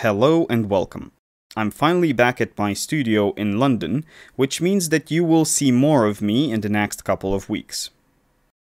Hello and welcome. I'm finally back at my studio in London, which means that you will see more of me in the next couple of weeks.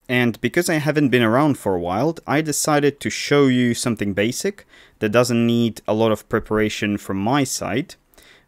And because I haven't been around for a while, I decided to show you something basic that doesn't need a lot of preparation from my side,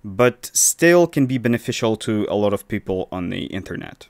but still can be beneficial to a lot of people on the internet.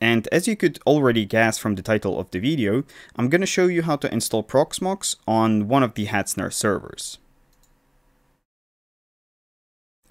And as you could already guess from the title of the video, I'm gonna show you how to install Proxmox on one of the Hetzner servers.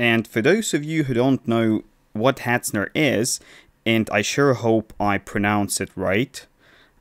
And for those of you who don't know what Hetzner is, and I sure hope I pronounce it right,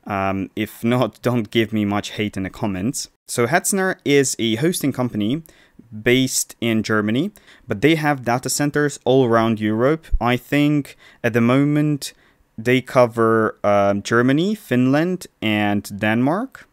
um, if not, don't give me much hate in the comments. So Hetzner is a hosting company based in Germany, but they have data centers all around Europe. I think at the moment they cover uh, Germany, Finland, and Denmark.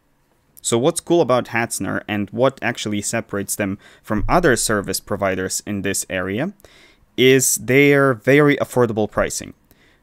So what's cool about Hetzner and what actually separates them from other service providers in this area is their very affordable pricing.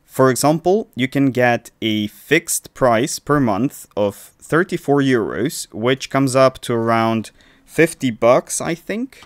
For example, you can get a fixed price per month of 34 euros, which comes up to around 50 bucks, I think.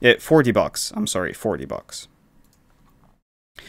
Yeah, 40 bucks. I'm sorry, 40 bucks.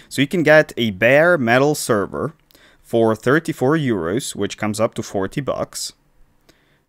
So you can get a bare metal server for 34 euros, which comes up to 40 bucks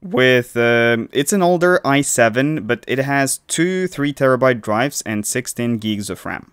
with um, it's an older i7 but it has two 3 terabyte drives and 16 gigs of ram.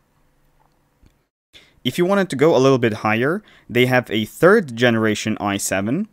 If you wanted to go a little bit higher they have a third generation i7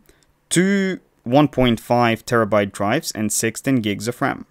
two 1.5 terabyte drives and 16 gigs of ram.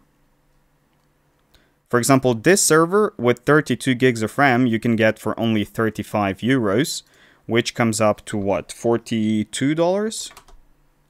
For example this server with 32 gigs of ram you can get for only 35 euros which comes up to what 42 dollars?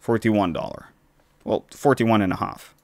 41 dollar well, 41 and a half.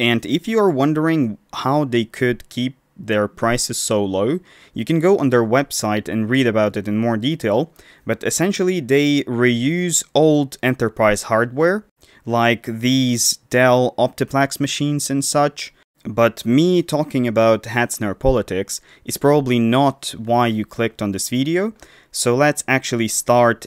And if you are wondering how they could keep their prices so low, you can go on their website and read about it in more detail, but essentially they reuse old enterprise hardware, like these Dell Optiplex machines and such, but me talking about Hetzner politics is probably not why you clicked on this video, so let's actually start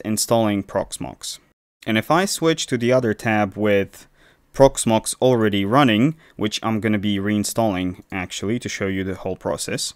installing Proxmox. And if I switch to the other tab with Proxmox already running, which I'm going to be reinstalling actually to show you the whole process,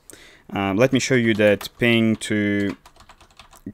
um, let me show you that ping to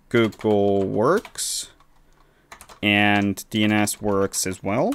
Google works and DNS works as well.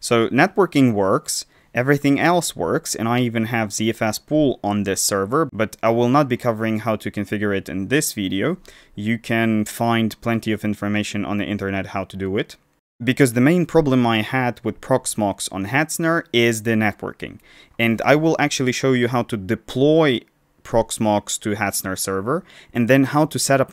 So networking works, Everything else works, and I even have ZFS pool on this server, but I will not be covering how to configure it in this video. You can find plenty of information on the internet how to do it. Because the main problem I had with Proxmox on Hetzner is the networking. And I will actually show you how to deploy Proxmox to Hetzner server, and then how to set up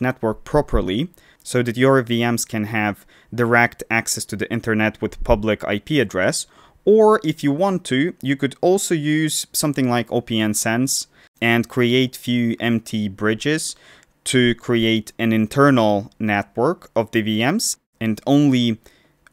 network properly so that your VMs can have direct access to the internet with public IP address, or if you want to, you could also use something like OPNsense and create few empty bridges to create an internal network of the VMs and only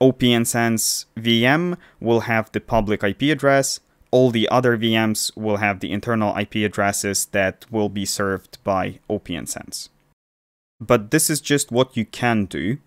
OPNsense VM will have the public IP address. All the other VMs will have the internal IP addresses that will be served by OPNsense. But this is just what you can do.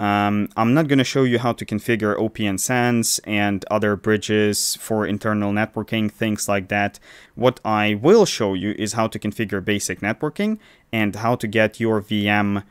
Um, I'm not going to show you how to configure OPN and other bridges for internal networking, things like that. What I will show you is how to configure basic networking and how to get your VM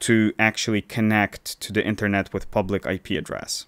to actually connect to the internet with public IP address.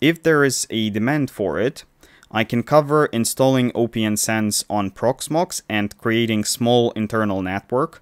If there is a demand for it, I can cover installing OPNsense on Proxmox and creating small internal network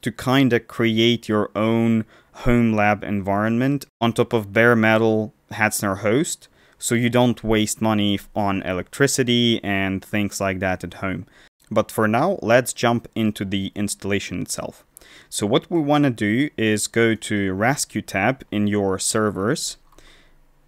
to kind of create your own home lab environment on top of bare metal Hetzner host so you don't waste money on electricity and things like that at home. But for now, let's jump into the installation itself. So what we want to do is go to Rescue tab in your servers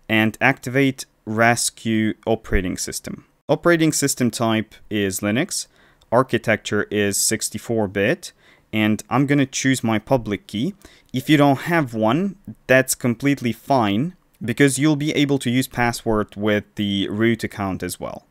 and activate Rescue operating system. Operating system type is Linux, architecture is 64-bit, and I'm gonna choose my public key. If you don't have one, that's completely fine because you'll be able to use password with the root account as well.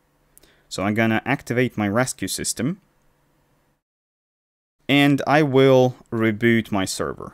So I'm gonna activate my rescue system and I will reboot my server.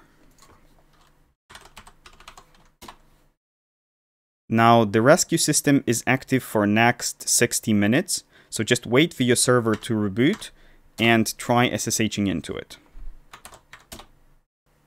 Now, the rescue system is active for next 60 minutes, so just wait for your server to reboot and try SSHing into it.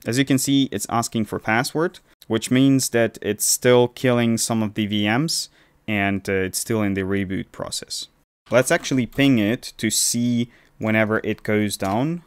As you can see, it's asking for password, which means that it's still killing some of the VMs and uh, it's still in the reboot process. Let's actually ping it to see whenever it goes down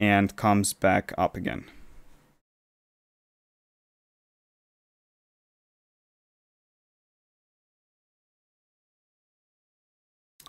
and comes back up again.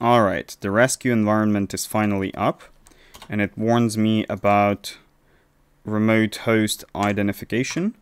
Alright, the rescue environment is finally up and it warns me about remote host identification.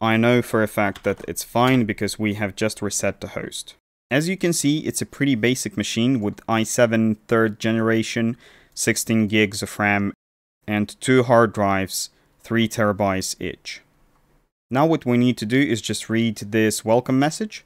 I know for a fact that it's fine because we have just reset the host. As you can see, it's a pretty basic machine with i7 third generation, 16 gigs of RAM, and two hard drives, 3 terabytes each. Now what we need to do is just read this welcome message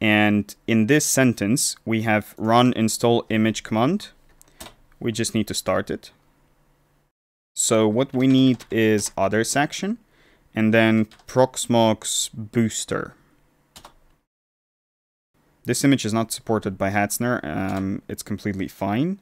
and in this sentence, we have run install image command. We just need to start it. So what we need is other section and then Proxmox Buster. This image is not supported by Hetzner. Um, it's completely fine.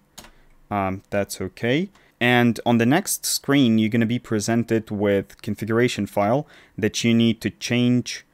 Um, that's okay. And on the next screen, you're going to be presented with configuration file that you need to change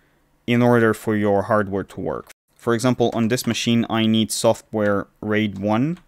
in order for your hardware to work. For example, on this machine, I need software RAID 1,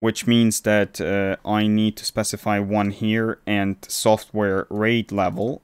which means that uh, I need to specify 1 here and software RAID level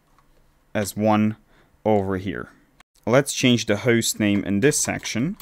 as 1 over here. Let's change the host name in this section.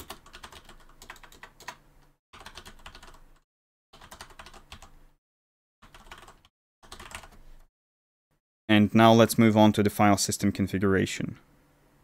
And now let's move on to the file system configuration.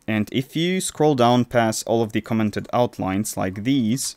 And if you scroll down past all of the commented outlines like these,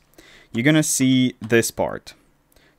you're gonna see this part.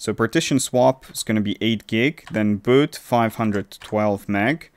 So partition swap is gonna be 8 gig, then boot 512 meg.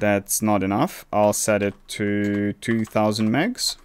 That's not enough. I'll set it to 2000 megs.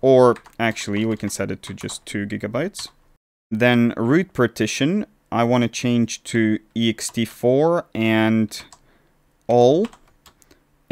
Or actually, we can set it to just 2 gigabytes. Then root partition, I want to change to ext4 and all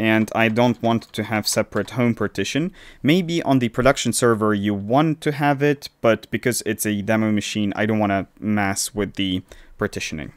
and I don't want to have separate home partition. Maybe on the production server you want to have it, but because it's a demo machine, I don't want to mess with the partitioning.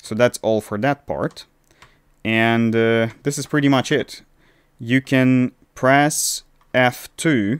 So that's all for that part. And uh, this is pretty much it. You can press F2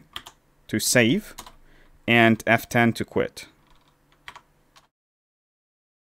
to save and F10 to quit.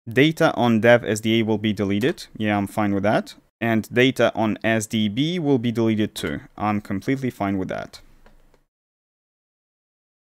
Data on dev SDA will be deleted. Yeah, I'm fine with that and data on SDB will be deleted too. I'm completely fine with that.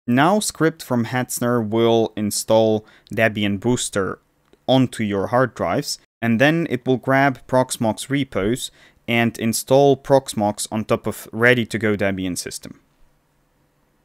Now script from Hetzner will install Debian Buster onto your hard drives, and then it will grab Proxmox repos and install Proxmox on top of ready-to-go Debian system.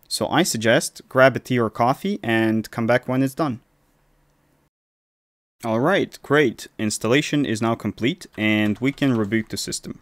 So I suggest grab a tea or coffee and come back when it's done. Alright, great. Installation is now complete and we can reboot the system.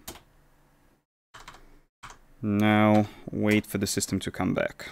Now wait for the system to come back.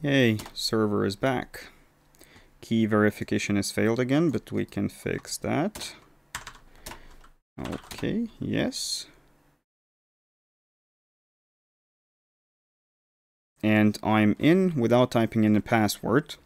Yay, server is back. Key verification has failed again, but we can fix that. Okay, yes. And I'm in without typing in the password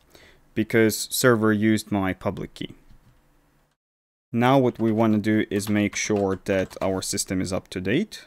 because server used my public key. Now what we want to do is make sure that our system is up to date.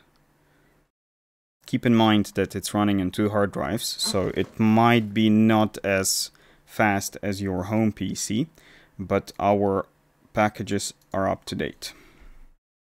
Keep in mind that it's running on two hard drives, so it might be not as fast as your home PC, but our packages are up to date.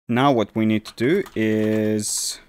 Now what we need to do is,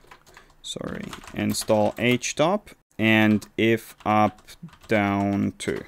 sorry, install htop and if up down 2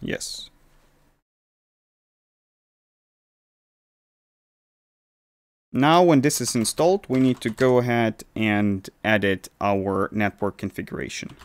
yes. Now when this is installed we need to go ahead and edit our network configuration.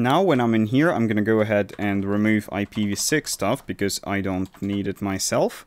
Now when I'm in here, I'm gonna go ahead and remove IPv6 stuff because I don't need it myself.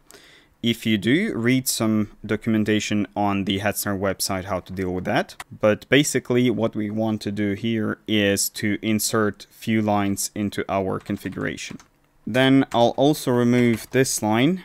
If you do, read some documentation on the Hetzner website how to deal with that. But basically what we want to do here is to insert few lines into our configuration. Then I'll also remove this line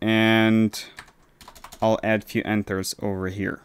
and I'll add few enters over here.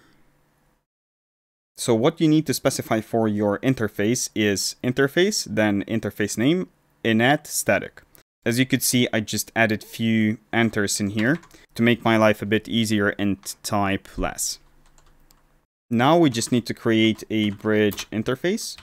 So what you need to specify for your interface is interface, then interface name, inet static. As you could see, I just added few enters in here to make my life a bit easier and type less. Now we just need to create a bridge interface,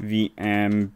vmbr0,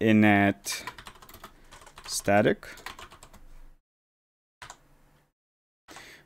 inet static.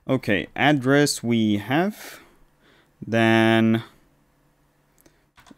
Okay, address we have. Then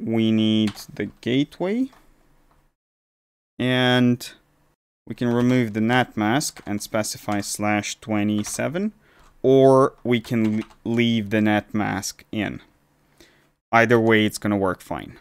we need the gateway. And we can remove the netmask and specify slash 27 or we can leave the netmask in. Either way, it's going to work fine.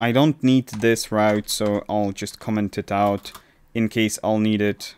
I don't need this route, so I'll just comment it out in case I'll need it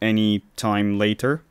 any time later.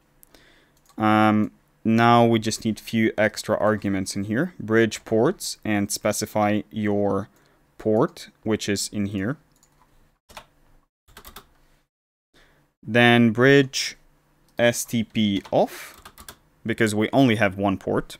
Um, now we just need few extra arguments in here. Bridge ports and specify your port, which is in here. Then bridge STP off, because we only have one port.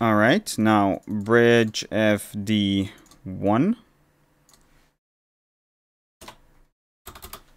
Alright, now bridge FD1.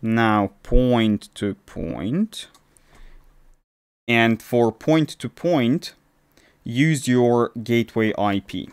Now point to point. And for point to point, use your gateway IP.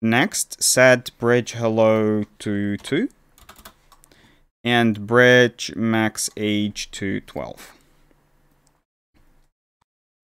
Next, set bridge hello to 2 and bridge max age to 12.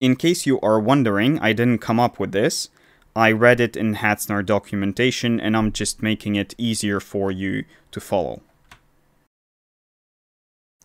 In case you are wondering, I didn't come up with this. I read it in Hetzner documentation and I'm just making it easier for you to follow.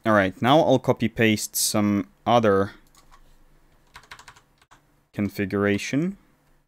Alright, now I'll copy paste some other configuration,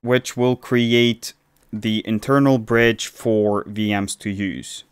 which will create the internal bridge for VMs to use.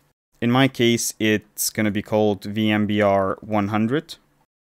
In my case, it's going to be called VMBR 100.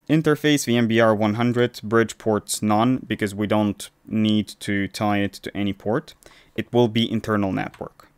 Interface VMBR 100, bridge ports none, because we don't need to tie it to any port. It will be internal network.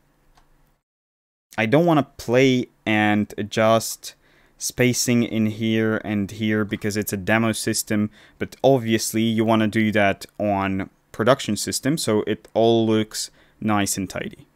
I don't want to play and adjust spacing in here and here because it's a demo system, but obviously you want to do that on production system so it all looks nice and tidy.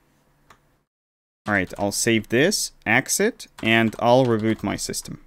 Alright, I'll save this, exit, and I'll reboot my system.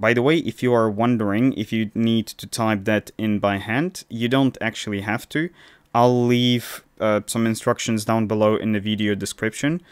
By the way, if you are wondering if you need to type that in by hand, you don't actually have to. I'll leave uh, some instructions down below in the video description.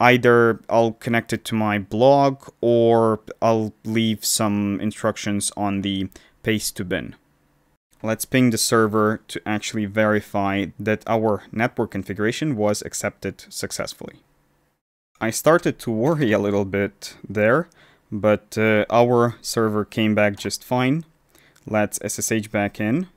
Either I'll connect it to my blog or I'll leave some instructions on the paste to bin. Let's ping the server to actually verify that our network configuration was accepted successfully. I started to worry a little bit there, but uh, our server came back just fine. Let's SSH back in.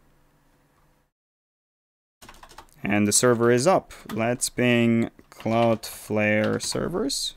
And the server is up. Let's ping Cloudflare servers.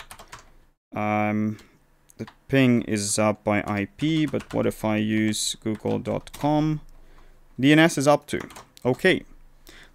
Um, the ping is up by IP, but what if I use google.com? DNS is up to. Okay,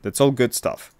that's all good stuff.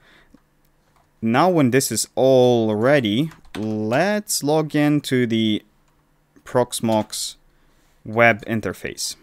Now when this is all ready, let's log into the Proxmox web interface.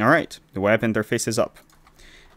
Alright, the web interface is up.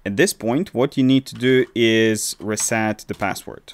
At this point, what you need to do is reset the password.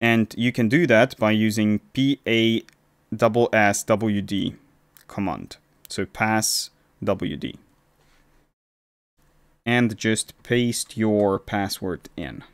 And you can do that by using passwd command. So pass wd. And just paste your password in.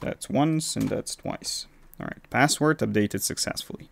That's once and that's twice. All right, password updated successfully.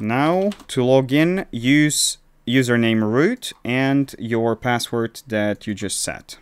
Now, to log in, use username root and your password that you just set.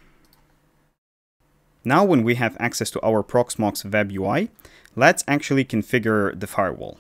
Now when we have access to our Proxmox web UI, let's actually configure the firewall.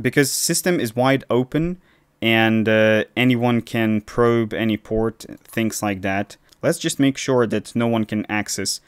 Because system is wide open, and uh, anyone can probe any port, things like that. Let's just make sure that no one can access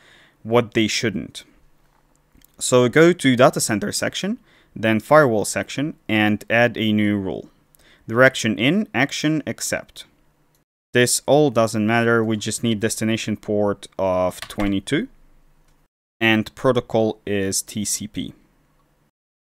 what they shouldn't. So go to data center section, then firewall section, and add a new rule. Direction in, action accept. This all doesn't matter, we just need destination port of 22. And protocol is TCP.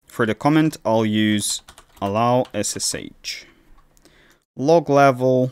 For the comment, I'll use allow SSH. Log level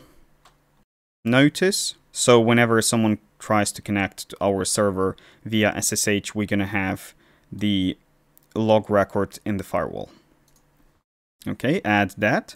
notice. So whenever someone tries to connect to our server via SSH, we're gonna have the log record in the firewall. Okay, add that.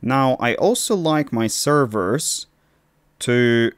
Now, I also like my servers to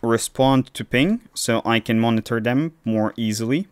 respond to ping so I can monitor them more easily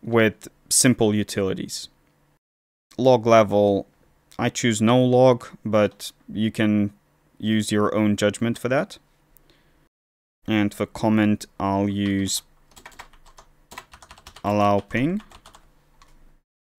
with simple utilities. Log level, I choose no log, but you can use your own judgment for that. And for comment, I'll use allow ping,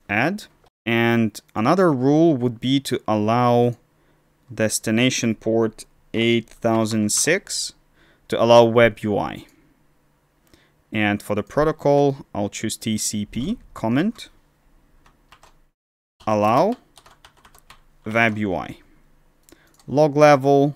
add. And another rule would be to allow destination port 8006 to allow web UI. And for the protocol, I'll choose TCP, comment, allow, web UI. Log level,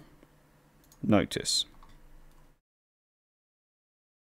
notice.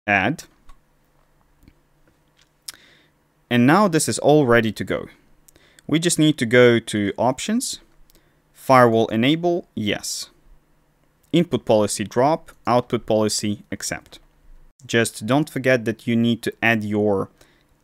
Add. And now this is all ready to go. We just need to go to options, firewall enable, yes. Input policy drop, output policy accept. Just don't forget that you need to add your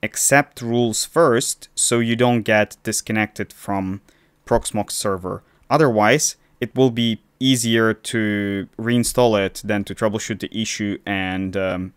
accept rules first so you don't get disconnected from Proxmox server. Otherwise, it will be easier to reinstall it than to troubleshoot the issue and um,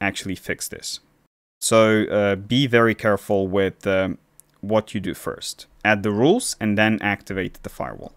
actually fix this. So uh, be very careful with um, what you do first. Add the rules and then activate the firewall.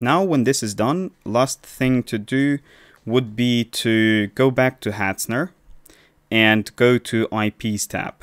Now when this is done, last thing to do would be to go back to Hetzner and go to IPs tab.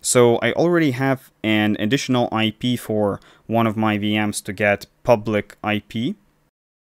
So I already have an additional IP for one of my VMs to get public IP.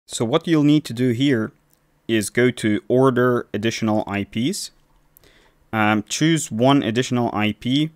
So what you'll need to do here is go to order additional IPs, um, choose one additional IP,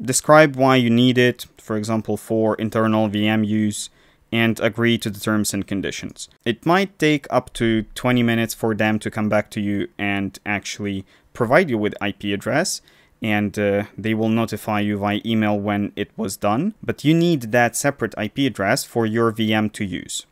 describe why you need it, for example, for internal VM use, and agree to the terms and conditions. It might take up to 20 minutes for them to come back to you and actually provide you with IP address and uh, they will notify you via email when it was done, but you need that separate IP address for your VM to use.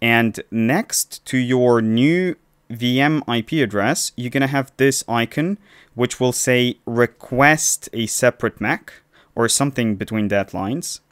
And next to your new VM IP address, you're gonna have this icon which will say request a separate MAC or something between that lines.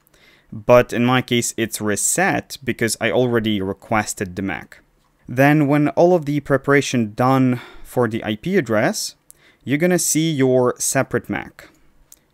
But in my case, it's reset because I already requested the MAC. Then when all of the preparation done for the IP address, you're gonna see your separate MAC.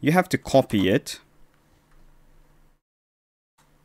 You have to copy it,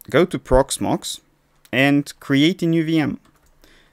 go to Proxmox, and create a new VM.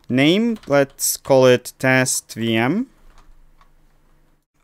Name, let's call it test VM.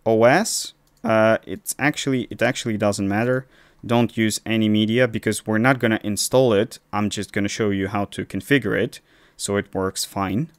OS, uh, it's actually it actually doesn't matter. Don't use any media because we're not gonna install it. I'm just gonna show you how to configure it so it works fine.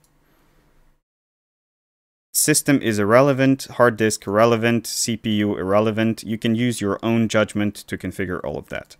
System is irrelevant, hard disk irrelevant, CPU irrelevant. You can use your own judgment to configure all of that.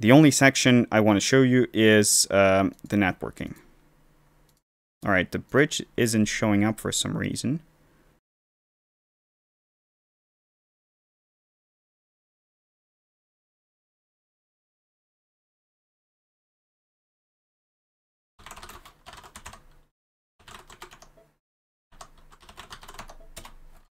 The only section I want to show you is um, the networking. All right, the bridge isn't showing up for some reason.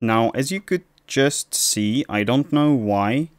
Now, as you could just see, I don't know why,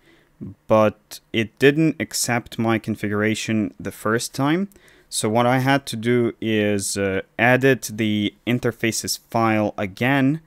but it didn't accept my configuration the first time. So what I had to do is uh, edit the interfaces file again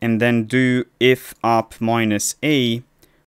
and then do if minus A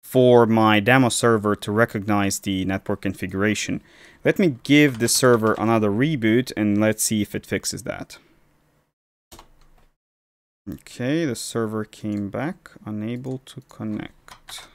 for my demo server to recognize the network configuration. Let me give the server another reboot and let's see if it fixes that. Okay, the server came back, unable to connect.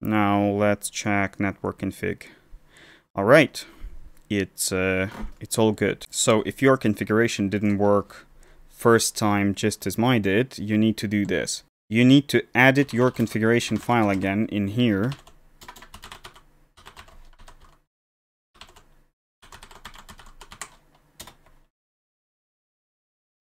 Now let's check network config. All right, it's uh, it's all good. So if your configuration didn't work first time just as mine did, you need to do this you need to edit your configuration file again in here.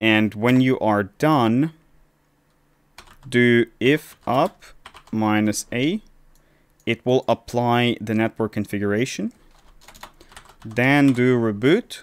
And when you are done, do if up minus A. It will apply the network configuration. Then do reboot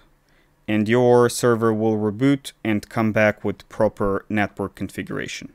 and your server will reboot and come back with proper network configuration.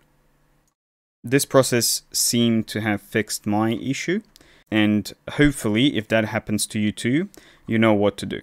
This process seemed to have fixed my issue, and hopefully if that happens to you too, you know what to do.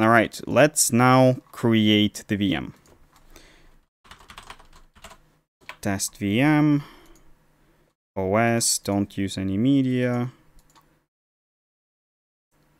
Alright, let's now create the VM. Test VM, OS, don't use any media,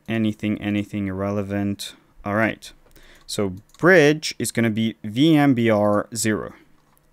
anything, anything irrelevant. Alright, so bridge is going to be VMBR0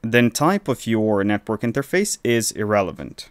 then type of your network interface is irrelevant.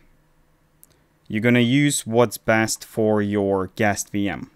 You're going to use what's best for your guest VM.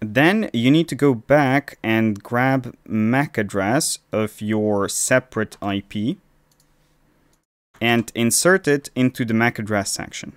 Then you need to go back and grab MAC address of your separate IP and insert it into the MAC address section.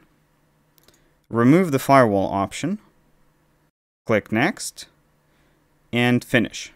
Remove the firewall option, click next, and finish.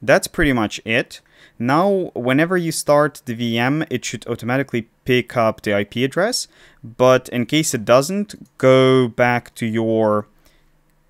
That's pretty much it. Now, whenever you start the VM, it should automatically pick up the IP address, but in case it doesn't, go back to your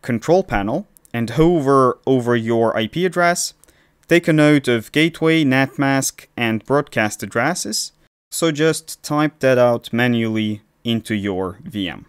control panel and hover over your IP address, take a note of gateway, netmask, and broadcast addresses, so just type that out manually into your VM.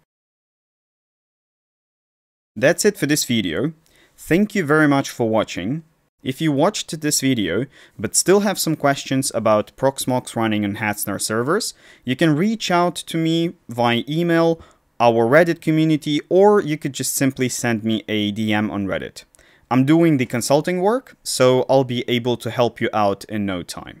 That's it for this video. Thank you very much for watching. If you watched this video, but still have some questions about Proxmox running on Hetzner servers, you can reach out to me via email, our Reddit community, or you could just simply send me a DM on Reddit. I'm doing the consulting work, so I'll be able to help you out in no time.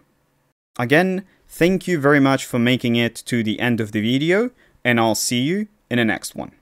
Again, thank you very much for making it to the end of the video, and I'll see you in the next one.